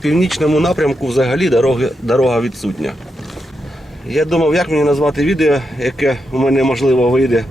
північному напрямку взагалі дороги, дорога відсутня. Я думав, як мені назвати відео, яке у мене можливо вийде,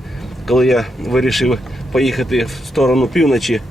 коли я вирішив поїхати в сторону півночі.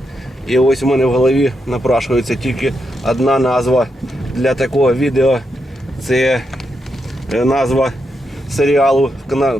І ось у мене в голові напрашується тільки одна назва для такого відео. Це е, назва серіалу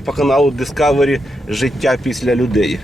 по каналу Discovery Життя після людей.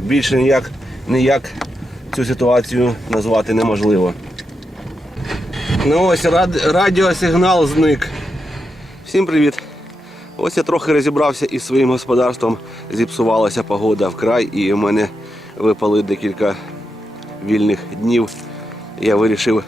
Більше ніяк, ніяк цю ситуацію назвати неможливо. Ну ось рад- радіосигнал зник. Всім привіт! Ось я трохи розібрався із своїм господарством. Зіпсувалася погода вкрай і у мене випали декілька вільних днів. Я вирішив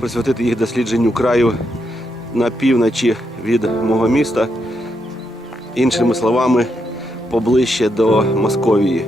присвятити їх дослідженню краю на півночі від мого міста. Іншими словами, поближче до Московії.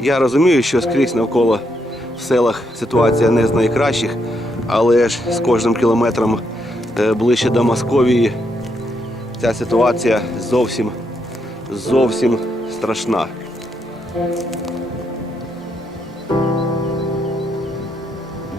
Я розумію, що скрізь навколо в селах ситуація не з найкращих, але ж з кожним кілометром е, ближче до Московії ця ситуація зовсім зовсім страшна.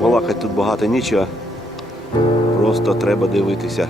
Балакать тут багато нічого, просто треба дивитися.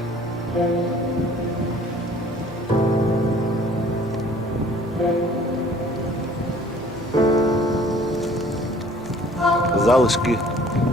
Залишки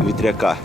вітряка.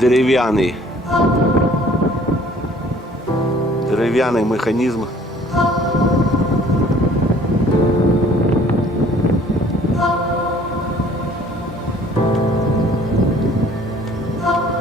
Дерев'яний. Дерев'яний механізм. –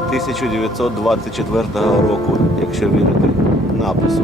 1924 року, якщо вірити напису.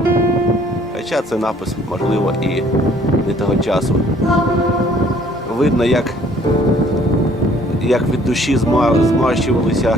Хоча це напис, можливо, і не того часу. Видно, як, як від душі зма- змащувалися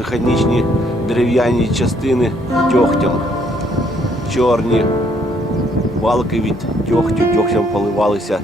механічні дерев'яні частини дьогтям. Чорні балки від дьогтю, дьогтям поливалися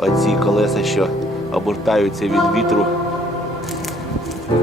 оці колеса, що обертаються від вітру.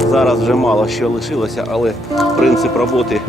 Зараз вже мало що лишилося, але принцип роботи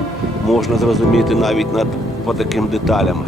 можна зрозуміти навіть над, по таким деталям.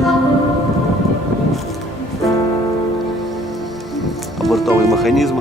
Обертовий механізм.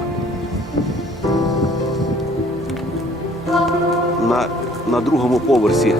На, на другому поверсі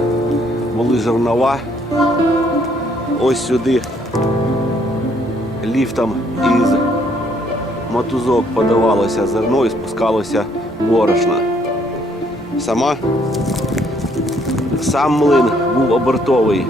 були жернова. Ось сюди ліфтом із мотузок подавалося зерно і спускалося борошна. Сама сам млин був обертовий.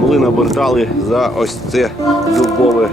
Млин обертали за ось це дубове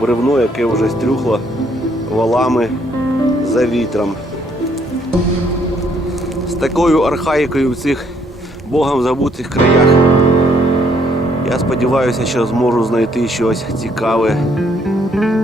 бревно, яке вже стрюхло валами за вітром. Такою архаїкою в цих богом забутих краях. Я сподіваюся, що зможу знайти щось цікаве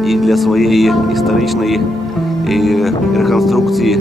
і для своєї історичної і реконструкції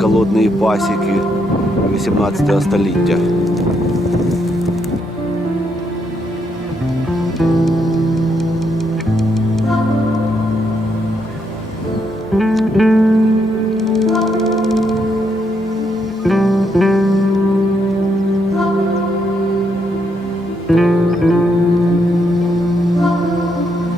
колодної пасіки 18 століття.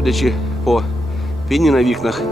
Судячи по піні на вікнах,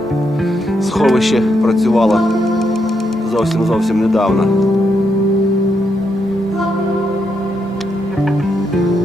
сховище працювало зовсім зовсім недавно.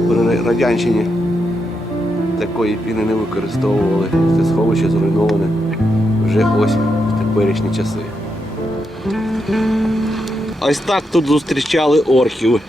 При радянщині такої піни не використовували. Це сховище зруйноване вже ось в теперішні часи. Ось так тут зустрічали орхів.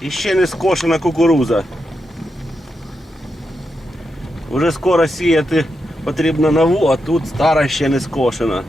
І ще не скошена кукуруза. Вже скоро сіяти потрібно нову, а тут стара ще не скошена.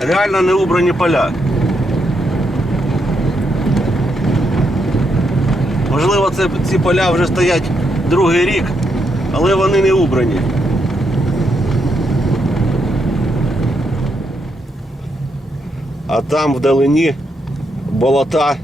Реально не убрані поля. Можливо, це, ці поля вже стоять другий рік, але вони не убрані. А там вдалині болота,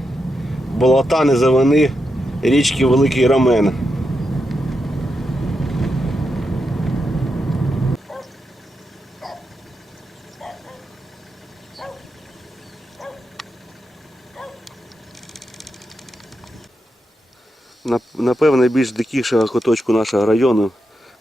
болота низовини річки Великий Ромен. Напевне, більш дикішого куточку нашого району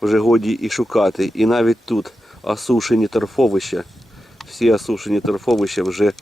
вже годі і шукати. І навіть тут осушені торфовища, всі осушені торфовища вже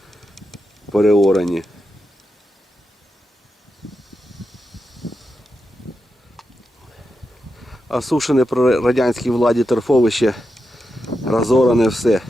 переорані. Осушене при радянській владі торфовище, розоране все.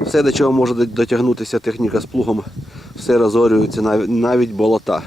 Все, до чого може дотягнутися техніка з плугом, все розорюється, навіть, болота.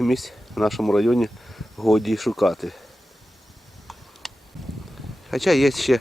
Диких місць в нашому районі годі шукати. Хоча є ще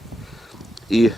і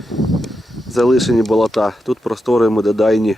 залишені болота. Тут простори медодайні,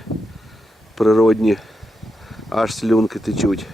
природні, аж слюнки течуть.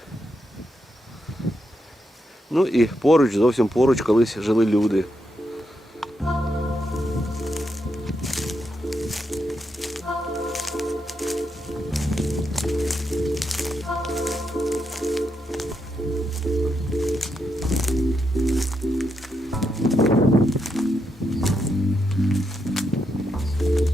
Ну і поруч, зовсім поруч колись жили люди.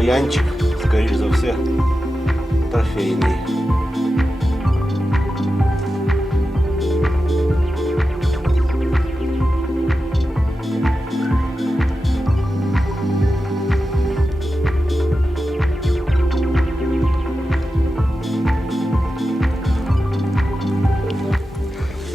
Баянчик, скоріш за все, трофейний.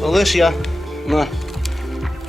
Але ж я на,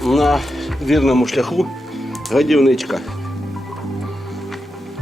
на вірному шляху гадівничка.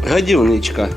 Гадівничка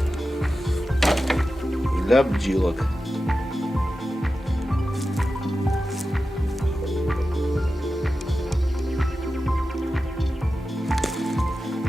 для бджілок.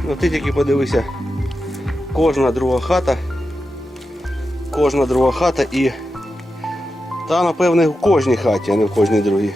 Ну ти тільки подивися, кожна друга хата, кожна друга хата і та напевне в кожній хаті, а не в кожній другій.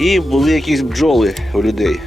І були якісь бджоли у людей.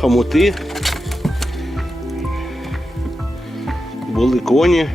Хомути. Були коні.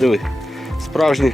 Диви, справжні,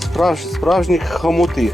справж, справжні хомути.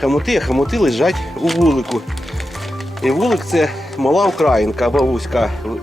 А хомути лежать у вулику. І вулик це мала українка або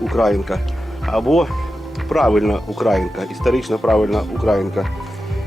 українка, або правильна українка, історично правильна українка.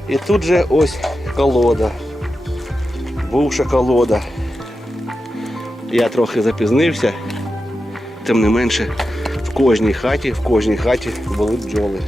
І тут же ось колода. Бувша колода. Я трохи запізнився, тим не менше в кожній хаті, в кожній хаті були бджоли.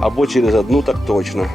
Або через одну так точно.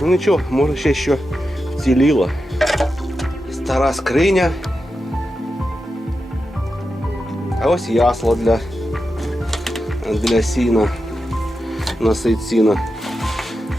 Ну нічого, може ще що вціліло. Стара скриня. А ось ясло для, для сіна, носить сіна.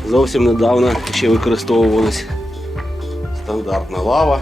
Зовсім недавно ще використовувались стандартна лава.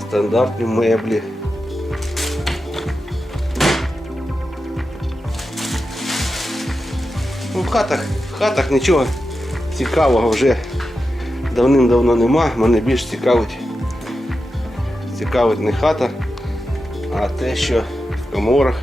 Стандартні меблі. Ну, в хатах, в хатах нічого цікавого вже давним-давно нема. Мене більш цікавить цікавить не хата, а те, що в коморах,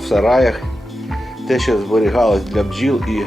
в сараях, те, що зберігалось для бджіл і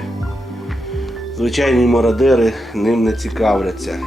звичайні мародери ним не цікавляться.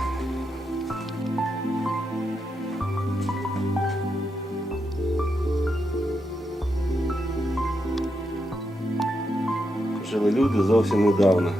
Жили люди зовсім недавно.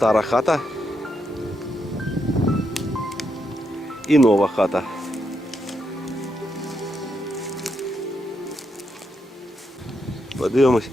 Стара хата. І нова хата. Подивимось,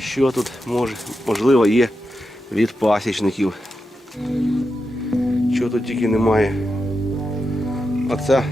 що тут може, можливо є від пасічників. Чого тут тільки немає. Оця,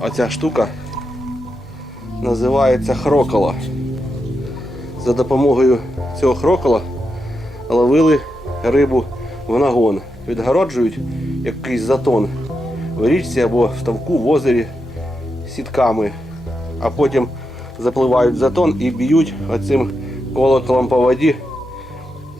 оця штука називається хрокола. За допомогою цього хрокола ловили рибу в нагон. Відгороджують якийсь затон в річці або в ставку в озері сітками, а потім запливають затон і б'ють оцим колоколом по воді.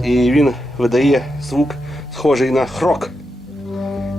І він видає звук схожий на хрок.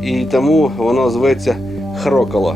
І тому воно зветься хроколо.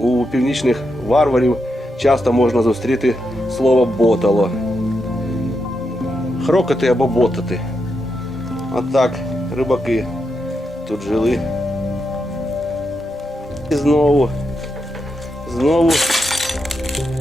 У північних варварів часто можна зустріти слово ботало. Хрокати або ботати. Отак рибаки тут жили. І знову. Знову.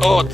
От.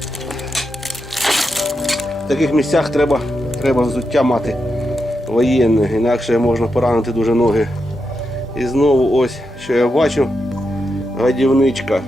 В таких місцях треба, треба взуття мати воєнне, інакше можна поранити дуже ноги. І знову ось, що я бачу, гадівничка.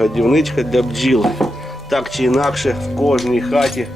Гадівничка для бджіл. Так чи інакше, в кожній хаті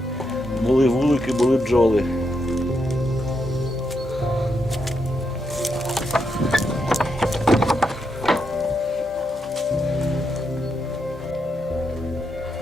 були вулики, були бджоли.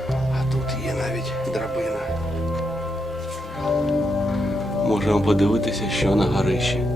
А тут є навіть драбина. Можемо подивитися, що на горищі.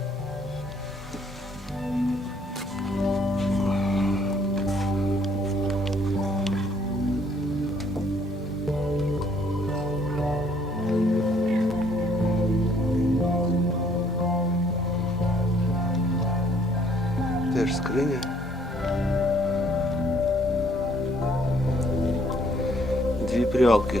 Дві прялки.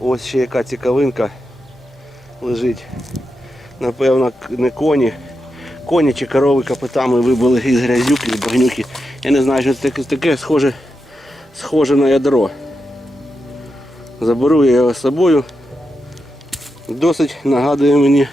Ось ще яка цікавинка лежить. Напевно, к- не коні. Коні чи корови копитами вибили із грязюки, з багнюки. Я не знаю, що це таке, таке схоже, схоже на ядро. Заберу я його з собою. Досить нагадує мені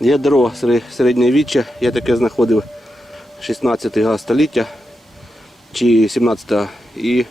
ядро середньовіччя. Я таке знаходив 16 століття чи 17 -го. і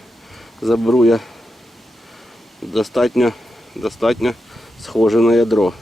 заберу я достатньо, достатньо схоже на ядро.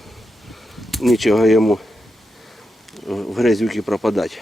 Нічого йому в грязюки пропадати.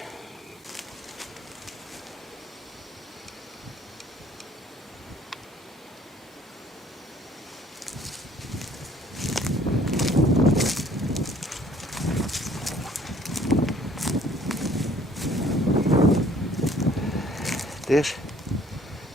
Теж,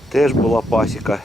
теж була пасіка.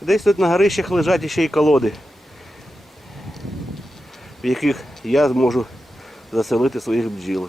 Десь тут на горищах лежать ще й колоди, в яких я зможу заселити своїх бджіл.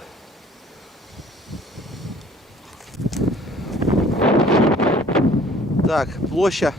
Так, площа,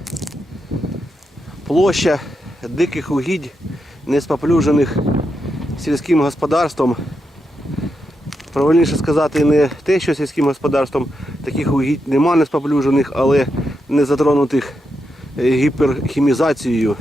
площа диких угідь, неспоплюжених сільським господарством. Правильніше сказати, не те, що сільським господарством таких угідь нема неспоплюжених, але не затронутих е, гіперхімізацією.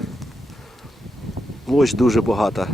Площ дуже багата.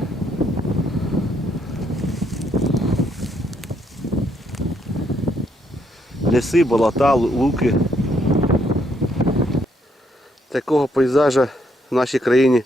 Ліси, болота, луки. Такого пейзажа в нашій країні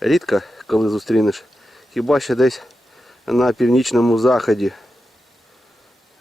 рідко коли зустрінеш. Хіба що десь на північному заході.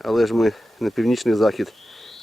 Але ж ми на північний захід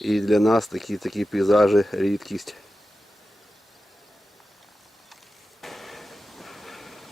і для нас такі, такі пейзажі рідкість.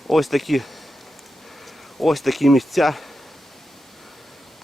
Ось такі ось такі місця.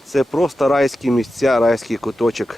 Це просто райські місця, райський куточок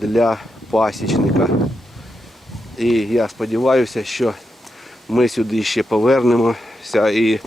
для пасічника. І я сподіваюся, що ми сюди ще повернемося і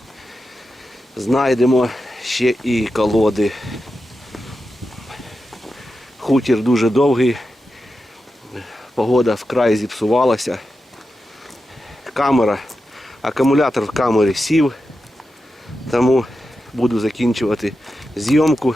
знайдемо ще і колоди. Хутір дуже довгий. Погода вкрай зіпсувалася. Камера, акумулятор в камері сів. Тому буду закінчувати зйомку.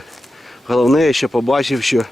Головне, я ще побачив, що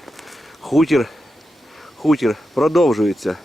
хутір, хутір продовжується.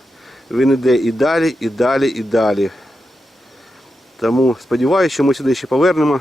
Він іде і далі, і далі, і далі. Тому сподіваюся, що ми сюди ще повернемо,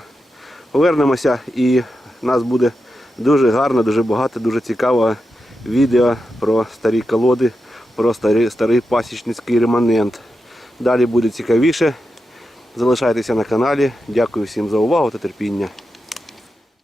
повернемося і нас буде дуже гарно, дуже багато, дуже цікаве відео про старі колоди, про старий, старий пасічницький реманент. Далі буде цікавіше. Залишайтеся на каналі. Дякую всім за увагу та терпіння.